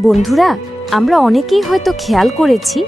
বন্ধুরা, আমরা অনেকেই হয়তো খেয়াল করেছি,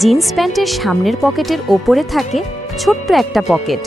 জিন্স প্যান্টের সামনের পকেটের ওপরে থাকে ছোট্ট একটা পকেট।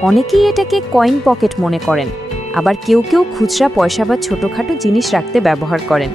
অনেকেই এটাকে কয়েন পকেট মনে করেন। আবার কেউ কেউ খুচরা পয়সা বা ছোটোখাটো জিনিস রাখতে ব্যবহার করেন।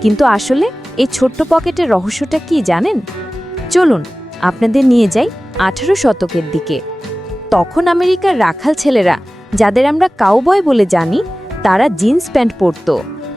কিন্তু আসলে এই ছোট্ট পকেটের রহস্যটা কি জানেন? চলুন, আপনাদের নিয়ে যাই আঠেরো শতকের দিকে। তখন আমেরিকার রাখাল ছেলেরা, যাদের আমরা কাউবয় বলে জানি তারা জিন্স প্যান্ট পরত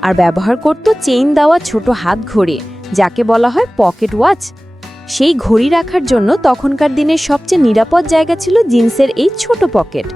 আর ব্যবহার করত চেইন দেওয়া ছোট হাত ঘড়ি, যাকে বলা হয় পকেট ওয়াচ। সেই ঘড়ি রাখার জন্য তখনকার দিনের সবচেয়ে নিরাপদ জায়গা ছিল জিন্সের এই ছোট পকেট।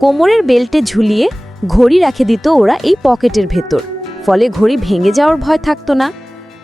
কোমরের বেল্টে ঝুলিয়ে ঘড়ি রাখে দিত ওরা এই পকেটের ভেতর, ফলে ঘড়ি ভেঙে যাওয়ার ভয় থাকতো না।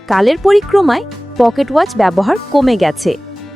কালের পরিক্রমায় পকেট ওয়াচ ব্যবহার কমে গেছে,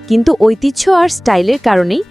কিন্তু ঐতিহ্য আর স্টাইলের কারণেই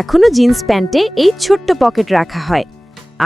এখনও জিন্স প্যান্টে এই ছোট্ট পকেট রাখা হয়।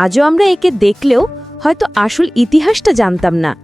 আজও আমরা একে দেখলেও হয়তো আসল ইতিহাসটা জানতাম না।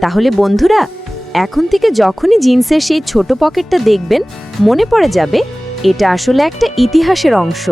তাহলে বন্ধুরা, এখন থেকে যখনই জিন্সের সেই ছোট পকেটটা দেখবেন, মনে পড়ে যাবে, এটা আসলে একটা ইতিহাসের অংশ।